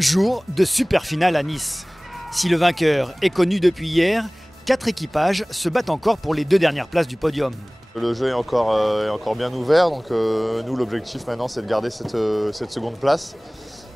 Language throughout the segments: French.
Jour de super finale à Nice. Si le vainqueur est connu depuis hier, quatre équipages se battent encore pour les deux dernières places du podium. Le jeu est encore, euh, est encore bien ouvert, donc euh, nous l'objectif maintenant c'est de garder cette, euh, cette seconde place.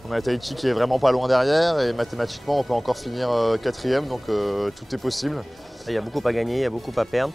On a Tahiti qui est vraiment pas loin derrière et mathématiquement on peut encore finir euh, quatrième, donc euh, tout est possible. Il y a beaucoup à gagner, il y a beaucoup à perdre.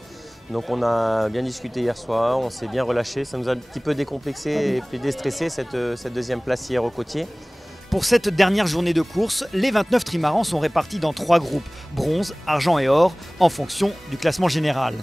Donc on a bien discuté hier soir, on s'est bien relâché. Ça nous a un petit peu décomplexé et puis déstressé cette, cette deuxième place hier au côtier. Pour cette dernière journée de course, les 29 trimarans sont répartis dans trois groupes, bronze, argent et or, en fonction du classement général.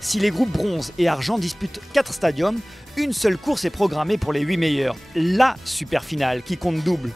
Si les groupes bronze et argent disputent 4 stadiums, une seule course est programmée pour les 8 meilleurs, la super finale qui compte double.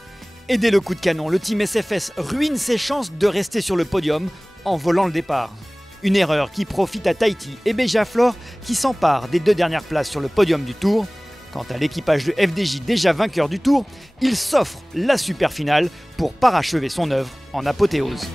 Et dès le coup de canon, le team SFS ruine ses chances de rester sur le podium en volant le départ. Une erreur qui profite à Tahiti et Béjaflor qui s'emparent des deux dernières places sur le podium du tour. Quant à l'équipage de FDJ déjà vainqueur du tour, il s'offre la super finale pour parachever son œuvre en apothéose.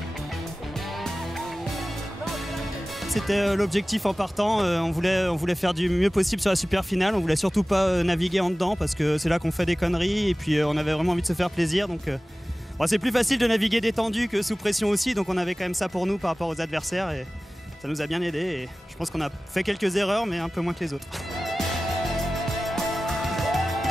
C'était euh, l'objectif en partant. Euh, on, voulait, faire du mieux possible sur la super finale. On voulait surtout pas euh, naviguer en dedans parce que c'est là qu'on fait des conneries. Et puis on avait vraiment envie de se faire plaisir. Donc c'est plus facile de naviguer détendu que sous pression aussi. Donc on avait quand même ça pour nous par rapport aux adversaires. Et ça nous a bien aidé. Et je pense qu'on a fait quelques erreurs, mais un peu moins que les autres.